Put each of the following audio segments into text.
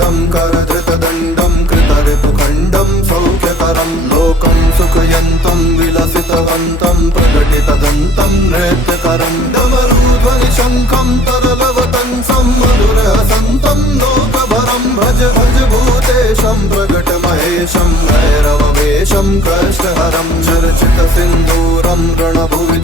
करधृतदण्डं कृतरिपुखण्डं सौख्यकरं लोकं सुखयन्तं विलसितवन्तं प्रकटितदन्तं नृत्यकरं डमरूध्वनिशङ्खं तरलवतंसं मधुरहसन्तं लोकभरं भज भज भूतेशं प्रकटमहेशं भैरववेशं कष्टहरं चर्चितसिन्दूरं रणभुवि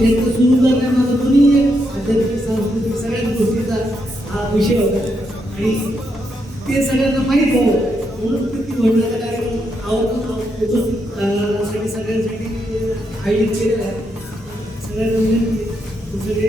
कर्परसावम् एक सुरू करण्यामागं दोन्ही एक आध्यात्मिक सांस्कृतिक सगळ्याच गोष्टीचा हा विषय होता. आणि ते सगळ्यांना माहीत व्हावं म्हणून किती घडणारा कार्यक्रम आवडतो उपस्थित राहण्यासाठी सगळ्यांसाठी आयोजित केलेला आहे. सगळ्यांना विनंती आहे, सगळे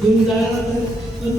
घेऊन जायला पण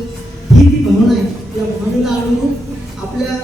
ही जी भावना आहे त्या भावनेला अनुरूप आपल्या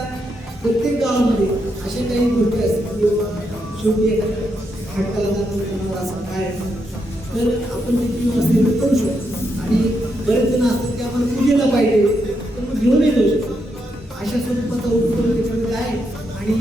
प्रत्येक गावामध्ये अशा काही गोष्टी असतात की शेवटी एखाद्या हटकाला जातो असं काय तर आपण ते ती व्यवस्थित करू शकतो. आणि बरेच जण असतात ते आपण पूजेला पाहिजे तर मग घेऊनही जाऊ शकतो. अशा स्वरूपाचा उपक्रम त्याच्यामध्ये आहे. आणि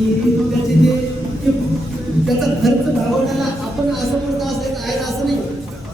त्याचे जे त्याचा खर्च भागवण्याला आपण असं म्हणतो असं आहे असं नाही.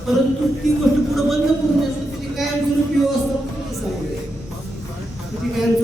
परंतु ती गोष्ट पुढे बंद करून त्यासाठी कायमस्वरूपी व्यवस्था सांगते त्याची कायम